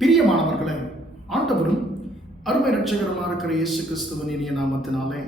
பிரியமானவர்களே ஆண்டவரும் அருமை ரட்சகரமாக இருக்கிற இயேசு கிறிஸ்துவன் இனிய நாமத்தினாலே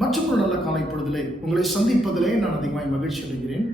மற்றும் ஒரு நல்ல காலை பொழுதிலே உங்களை சந்திப்பதிலே நான் அதிகமாக மகிழ்ச்சி அடைகிறேன்.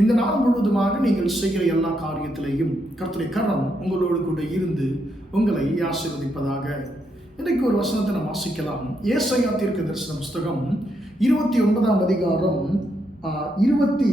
இந்த நாள் முழுவதுமாக நீங்கள் செய்கிற எல்லா காரியத்திலேயும் கர்த்தரை கரம் உங்களோடு கூட இருந்து உங்களை ஆசீர்வதிப்பதாக இன்றைக்கு ஒரு வசனத்தை நாம் வாசிக்கலாம். ஏசையா தீர்க்க தரிசன புஸ்தகம் இருபத்தி ஒன்பதாம் அதிகாரம் இருபத்தி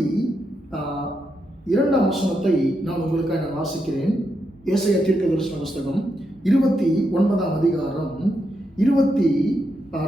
இரண்டாம் வசனத்தை நான் உங்களுக்காக நான் வாசிக்கிறேன். ஏசைய தீர்க்க தரிசன புஸ்தகம் இருபத்தி ஒன்பதாம் அதிகாரம் இருபத்தி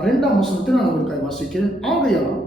ரெண்டாம் வசனத்தை நான் உங்களுக்காக வாசிக்கிறேன். ஆகையால்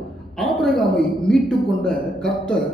ஆபிரகாமை மீட்டு கொண்ட கர்த்தர்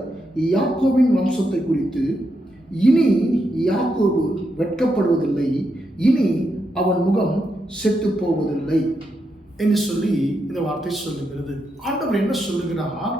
யாக்கோவின் வம்சத்தை குறித்து இனி யாக்கோபு வெட்கப்படுவதில்லை இனி அவன் முகம் செத்து போவதில்லை என்று சொல்லி இந்த வார்த்தை சொல்லுகிறது. ஆண்டவர் என்ன சொல்லுகிறார்?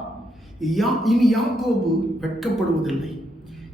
யா இனி யாக்கோபு வெட்கப்படுவதில்லை.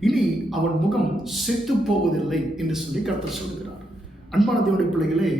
இனி அவன் முகம் செத்து போவதில்லை என்று சொல்லி கர்த்தர் சொல்லுகிறார். அன்பான தேவனுடைய பிள்ளைகளே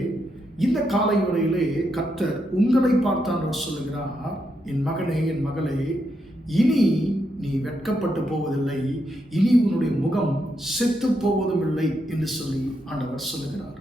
இந்த காலை வரையிலே கர்த்தர் உங்களை பார்த்தான் சொல்லுகிறார். என் மகனே என் மகளே இனி நீ வெட்கப்பட்டு போவதில்லை. இனி உன்னுடைய முகம் செத்து போவதும் இல்லை என்று சொல்லி ஆண்டவர் சொல்லுகிறார்.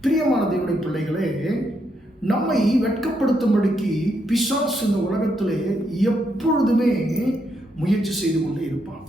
பிரியமான தேவனுடைய பிள்ளைகளே நம்மை வெட்கப்படுத்தும்படிக்கு பிசாஸ் இந்த உலகத்திலே எப்பொழுதுமே முயற்சி செய்து கொண்டே இருப்பான்.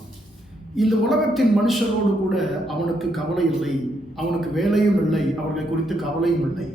இந்த உலகத்தின் மனுஷரோடு கூட அவனுக்கு கவலை இல்லை. அவனுக்கு வேலையும் இல்லை. அவர்களை குறித்து கவலையும் இல்லை.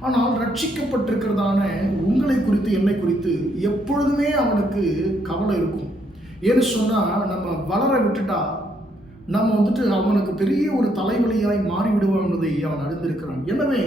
ஆனால் ரட்சிக்கப்பட்டிருக்கிறதான உங்களை குறித்து என்னை குறித்து எப்பொழுதுமே அவனுக்கு கவலை இருக்கும். ஏன்னு சொன்னால் நம்ம வளர விட்டுட்டா நம்ம வந்துட்டு அவனுக்கு பெரிய ஒரு தலைவலியாய் மாறிவிடுவோம் என்பதை அவன் அறிந்திருக்கிறான். எனவே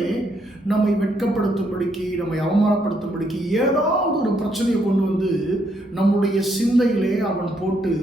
நம்மை வெட்கப்படுத்தும்படிக்கு நம்மை அவமானப்படுத்தும்படிக்கு ஏதாவது ஒரு பிரச்சனையை கொண்டு வந்து நம்முடைய சிந்தையிலே அவன் போட்டு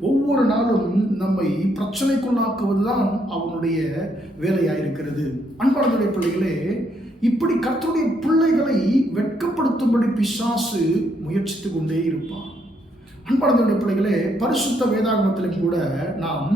ஒவ்வொரு நாளும் நம்மை பிரச்சனைக்குள்ளாக்குவது தான் அவனுடைய வேலையாக இருக்கிறது அன்பாளர்களுடைய பிள்ளைகளே இப்படி கர்த்தருடைய பிள்ளைகளை வெட்கப்படுத்தும்படி பிசாசு முயற்சித்து கொண்டே இருப்பான். அன்பானதுடைய பிள்ளைகளே பரிசுத்த வேதாகமத்திலும் கூட நாம்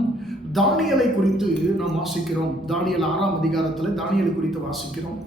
தானியலை குறித்து நாம் வாசிக்கிறோம். தானியல் ஆறாம் அதிகாரத்தில் தானியலை குறித்து வாசிக்கிறோம்.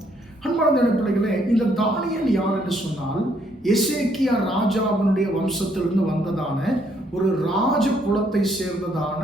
அன்பார்ந்த பிள்ளைகளே இந்த தானியல் யார் என்று சொன்னால் எசேக்கியா ராஜாவினுடைய வம்சத்திலிருந்து வந்ததான ஒரு ராஜ குலத்தை சேர்ந்ததான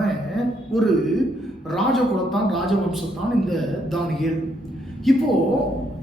ஒரு ராஜ குலத்தான் ராஜவம்சத்தான் இந்த தானியல். இப்போ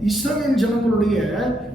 இஸ்ரேல் ஜனங்களுடைய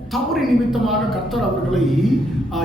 தவறு நிமித்தமாக கர்த்தர் அவர்களை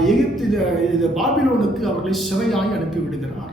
எகிப்து இது- பாபிலோனுக்கு அவர்களை சிறையாகி அனுப்பி விடுகிறார்.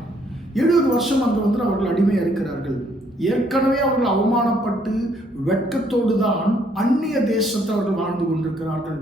எழுபது வருஷம் அங்கே வந்து அவர்கள் அடிமையாக இருக்கிறார்கள். ஏற்கனவே அவர்கள் அவமானப்பட்டு வெட்கத்தோடு தான் அந்நிய தேசத்தில் அவர்கள் வாழ்ந்து கொண்டிருக்கிறார்கள்.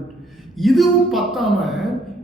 இதுவும் பத்தாம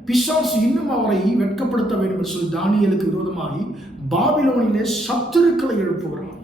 பிசாசு இன்னும் அவரை வெட்கப்படுத்த வேண்டும் என்று சொல்லி தானியலுக்கு விரோதமாகி பாபிலோனிலே சத்துருக்களை எழுப்புகிறான்.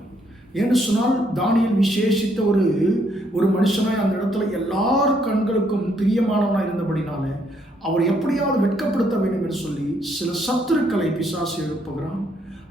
ஏன்னு சொன்னால் தானியல் விசேஷித்த ஒரு ஒரு மனுஷனாய் அந்த இடத்துல எல்லார் கண்களுக்கும் பிரியமானவனாக இருந்தபடினால அவர் எப்படியாவது வெட்கப்படுத்த வேண்டும் என்று சொல்லி சில சத்துருக்களை பிசாசு எழுப்புகிறான்.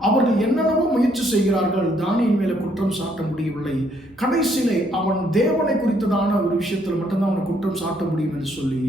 அவர்கள் என்னென்னவோ முயற்சி செய்கிறார்கள் தானியின் மேலே குற்றம் சாட்ட முடியவில்லை. கடைசியிலே அவன் தேவனை குறித்ததான ஒரு விஷயத்தில் மட்டும்தான் அவனை குற்றம் சாட்ட முடியும் என்று சொல்லி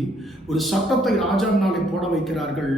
ஒரு சட்டத்தை ராஜாவினாலே போட வைக்கிறார்கள்.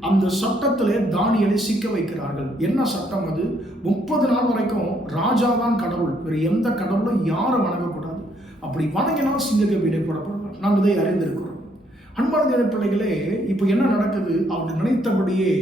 அந்த சட்டத்திலே தானியலை சிக்க வைக்கிறார்கள். என்ன சட்டம் அது? முப்பது நாள் வரைக்கும் ராஜா தான் கடவுள். வேறு எந்த கடவுளும் யாரும் வணங்கக்கூடாது. அப்படி வணங்கினால் சிங்ககபீடை போடப்படுவார். நாம் இதை அறிந்திருக்கிறோம். அன்பான பிள்ளைகளே இப்போ என்ன நடக்குது? அவர் நினைத்தபடியே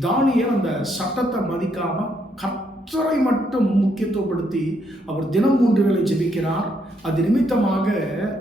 தானியல் அந்த சட்டத்தை மதிக்காமல் கற்றரை மட்டும் முக்கியத்துவப்படுத்தி அவர் தினம் மூன்று வேலை ஜெபிக்கிறார். அது நிமித்தமாக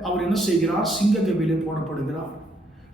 அவர் என்ன செய்கிறார்? சிங்ககவிலே போடப்படுகிறார்.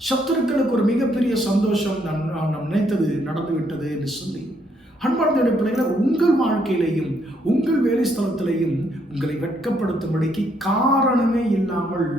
சத்துருக்களுக்கு ஒரு மிகப்பெரிய சந்தோஷம் நான் நாம் நினைத்தது நடந்துவிட்டது என்று சொல்லி அன்பார்ந்த பிள்ளைகளை உங்கள் வாழ்க்கையிலையும் உங்கள் வேலை ஸ்தலத்திலையும் உங்களை வெட்கப்படுத்தும்படிக்கு காரணமே இல்லாமல்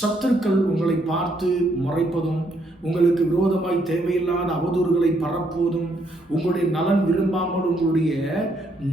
சத்துருக்கள் உங்களை பார்த்து முறைப்பதும் உங்களுக்கு விரோதமாய் தேவையில்லாத அவதூறுகளை பரப்புவதும் உங்களுடைய நலன் விரும்பாமல் உங்களுடைய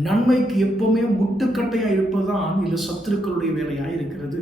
நன்மைக்கு எப்பவுமே முட்டுக்கட்டையாக இருப்பதுதான் இந்த சத்துருக்களுடைய வேலையாக இருக்கிறது.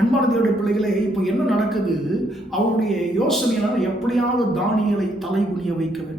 அன்பான தேவனுடைய பிள்ளைகளே இப்போ என்ன நடக்குது? அவருடைய யோசனையினால் எப்படியாவது தானியலை தலைகுனிய வைக்க வேண்டும்.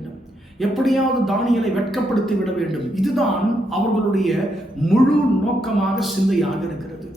எப்படியாவது தானியலை வெட்கப்படுத்தி விட வேண்டும். இதுதான் அவர்களுடைய முழு நோக்கமாக சிந்தையாக இருக்கிறது.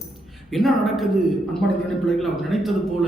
என்ன நடக்குது? அன்பான பிள்ளைகள் அவர் நினைத்தது போல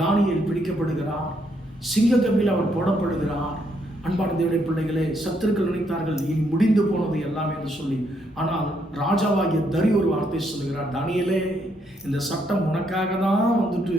தானியல் பிடிக்கப்படுகிறார். சிங்கத்தபில் அவர் போடப்படுகிறார். அன்பான தேவடைய பிள்ளைகளே சத்துருக்கள் நினைத்தார்கள் இனி முடிந்து போனது எல்லாம் என்று சொல்லி. ஆனால் ராஜாவாகிய தரி ஒரு வார்த்தை சொல்லுகிறார். தானியலே இந்த சட்டம் உனக்காக தான் வந்துட்டு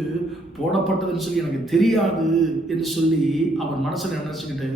போடப்பட்டதுன்னு சொல்லி எனக்கு தெரியாது என்று சொல்லி அவர் மனசில் நினச்சிக்கிட்டு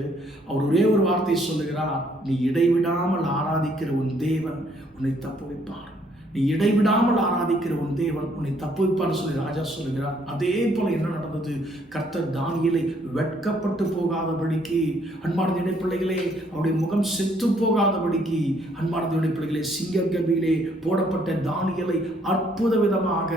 அவர் ஒரே ஒரு வார்த்தையை சொல்லுகிறார் நீ இடைவிடாமல் ஆராதிக்கிற உன் தேவன் உன்னை தப்பு வைப்பார் நீ இடைவிடாமல் ஆராதிக்கிற உன் தேவன் உன்னை தப்புவிப்பான்னு சொல்லி ராஜா சொல்லுகிறார். அதே போல என்ன நடந்தது? கர்த்தர் தானியலை வெட்கப்பட்டு போகாதபடிக்கு அன்பானது பிள்ளைகளே அவருடைய முகம் செத்து போகாதபடிக்கு அன்பானது பிள்ளைகளே சிங்கக்கபியிலே போடப்பட்ட தானியலை அற்புத விதமாக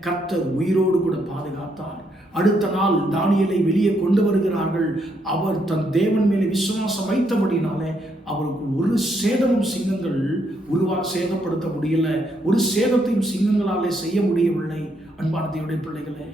கர்த்தர் உயிரோடு கூட பாதுகாத்தார். அடுத்த நாள் தானியலை வெளியே கொண்டு வருகிறார்கள். அவர் தன் தேவன் மேலே விசுவாசம் வைத்தபடினாலே அவருக்கு ஒரு சேதமும் சிங்கங்கள் உருவாக சேதப்படுத்த முடியல. ஒரு சேதத்தையும் சிங்கங்களாலே செய்ய முடியவில்லை அன்பான தேவடைய பிள்ளைகளே.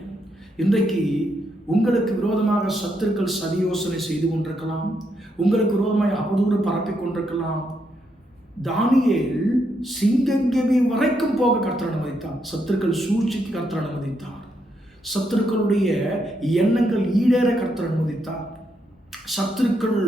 இன்றைக்கு உங்களுக்கு விரோதமாக சத்துருக்கள் சதியோசனை செய்து கொண்டிருக்கலாம் உங்களுக்கு விரோதமாய் அவதூறு பரப்பி கொண்டிருக்கலாம். தானியல் சிங்கங்கவி வரைக்கும் போக கர்த்தர் அனுமதித்தார். சத்துருக்கள் சூழ்ச்சிக்கு கர்த்தர் அனுமதித்தார். சத்துருக்களுடைய எண்ணங்கள் ஈடேற கர்த்தர் அனுமதித்தார். சத்துருக்கள்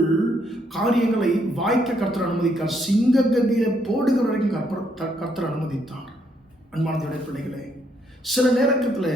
காரியங்களை வாய்க்க கர்த்தர் அனுமதித்தார் சிங்ககதியில போடுகிற வரைக்கும் கர்ப்ப கர்த்தர் அனுமதித்தார். அன்பானதுடைய பிள்ளைகளே சில நேரத்தில்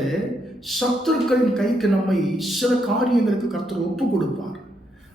சத்துருக்களின் கைக்கு நம்மை சில காரியங்களுக்கு கர்த்தர் ஒப்பு கொடுப்பார்.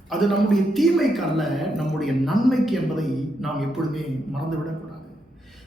அது நம்முடைய தீமைக்கு அல்ல நம்முடைய நன்மைக்கு என்பதை நாம் எப்பொழுதுமே மறந்துவிடக்கூடாது.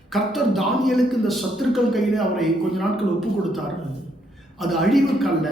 கர்த்தர் தானியலுக்கு இந்த சத்துருக்கள் கையில் அவரை கொஞ்ச நாட்கள் ஒப்பு கொடுத்தாரு அது அழிவுக்கு அல்ல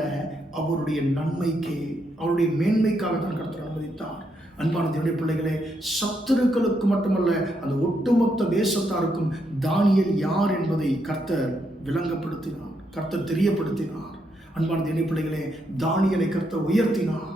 அவருடைய நன்மைக்கு அவருடைய மேன்மைக்காக தான் கர்த்தர் அனுமதித்தார். அன்பான தேவனுடைய பிள்ளைகளே சத்துருக்களுக்கு மட்டுமல்ல அந்த ஒட்டுமொத்த தேசத்தாருக்கும் தானியல் யார் என்பதை கர்த்தர் விளங்கப்படுத்தினார் கர்த்தர் தெரியப்படுத்தினார். அன்பான தேவனுடைய பிள்ளைகளே தானியலை கர்த்தர் உயர்த்தினார்.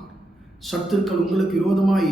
சத்துருக்கள் உங்களுக்கு விரோதமாய்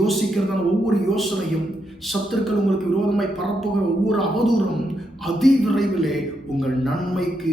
யோசிக்கிறதான ஒவ்வொரு யோசனையும் சத்துருக்கள் உங்களுக்கு விரோதமாய் பரப்புகிற ஒவ்வொரு அவதூறும் அதிவிரைவிலே உங்கள் நன்மைக்கு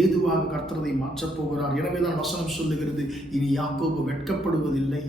ஏதுவாக கர்த்தரதை மாற்றப் போகிறார். எனவே தான் வசனம் சொல்லுகிறது இனி யாக்கோபு வெட்கப்படுவதில்லை.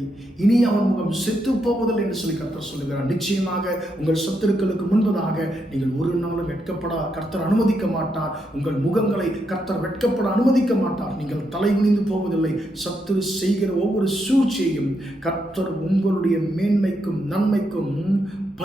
இனி அவன் முகம் செத்து போவதில்லை என்று சொல்லி கர்த்தர் சொல்லுகிறார். நிச்சயமாக உங்கள் சத்துருக்களுக்கு முன்பதாக நீங்கள் ஒரு நாளும் வெட்கப்பட கர்த்தர் அனுமதிக்க மாட்டார். உங்கள் முகங்களை கர்த்தர் வெட்கப்பட அனுமதிக்க மாட்டார். நீங்கள் தலை குனிந்து போவதில்லை. சத்துரு செய்கிற ஒவ்வொரு சூழ்ச்சியையும் கர்த்தர் உங்களுடைய மேன்மைக்கும் நன்மைக்கும்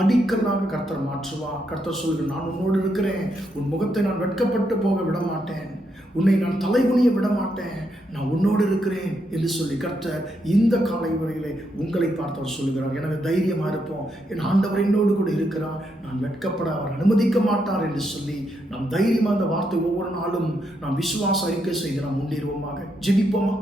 படிக்கலாக கர்த்தர் மாற்றுவா. கர்த்தர் சொல்கிறேன் நான் உன்னோடு இருக்கிறேன். உன் முகத்தை நான் வெட்கப்பட்டு போக விட மாட்டேன் உன்னை நான் தலைகுனிய விட மாட்டேன் நான் உன்னோடு இருக்கிறேன் என்று சொல்லி கர்த்தர் இந்த காலை வரையிலே உங்களை பார்த்தவர் சொல்கிறார் எனவே தைரியமாக இருப்போம். என் ஆண்டவர் என்னோடு கூட இருக்கிறார். நான் வெட்கப்பட அவர் அனுமதிக்க மாட்டார் என்று சொல்லி நாம் தைரியமாக அந்த வார்த்தை ஒவ்வொரு நாளும் நாம் விசுவாச அறிக்கை செய்து நாம் முன்னேறுவோமாக ஜெபிப்போமா?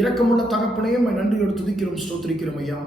இரக்கமுள்ள தகப்பனையும் நன்றியோடு துதிக்கிறோம் ஸ்தோத்திரிக்கிறோம் ஐயா.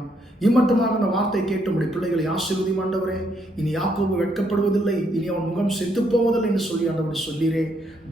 இம்மட்டமாக அந்த வார்த்தை கேட்டு உடைய பிள்ளைகளை ஆசீர்வதி ஆண்டவரே. இனி யாக்கோபு வெட்கப்படுவதில்லை. இனி அவன் முகம் செத்து போவதில்லை என்று சொல்லி ஆண்டவர் சொல்லீரே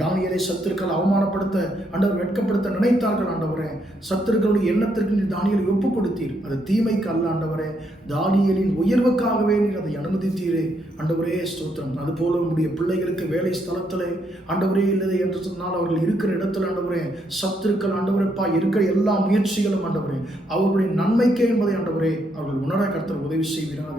தானியலை சத்துருக்கள் அவமானப்படுத்த ஆண்டவர் வெட்கப்படுத்த நினைத்தார்கள் ஆண்டவரே. சத்துருக்களுடைய எண்ணத்திற்கு நீ தானியலை ஒப்பு கொடுத்தீர் அது தீமைக்கு அல்ல ஆண்டவரே. தானியலின் உயர்வுக்காகவே நீர் அதை அனுமதித்தீரே. ஆண்டவரே ஸ்தோத்திரம். அதுபோல உங்களுடைய பிள்ளைகளுக்கு வேலை ஸ்தலத்திலே ஆண்டவரே இல்லை என்று சொன்னால் அவர்கள் இருக்கிற இடத்துல ஆண்டவரே சத்துருக்கள் ஆண்டவரப்பா இருக்கிற எல்லா முயற்சிகளும் ஆண்டவரே அவர்களுடைய நன்மைக்கே என்பதை ஆண்டவரே அவர்கள் உணர கர்த்தர் உதவி செய்வீராக.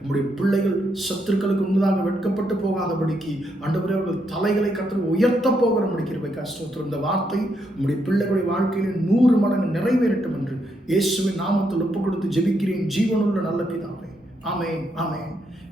உங்களுடைய பிள்ளைகள் சத்துருக்களுக்கு முன்னதாக வெட்கப்பட்டு போகாதபடிக்கு ஆண்டவரே அவர்கள் தலைகளை கர்த்தர் உயர்த்த போகிற முடிக்கிறவை கஷ்டத்தில் இந்த வார்த்தை உங்களுடைய பிள்ளைகளுடைய வாழ்க்கையில் நூறு மடங்கு நிறைவேறட்டும் என்று இயேசுவின் நாமத்தில் ஒப்பு கொடுத்து ஜெபிக்கிறேன். ஜீவனுள்ள நல்ல பிதாவே. ஆமே ஆமே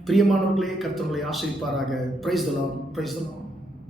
பிரியமானவர்களே கர்த்தர்களை ஆசிரிப்பாராக பிரைஸ் தலாம் பிரைஸ் தலாம்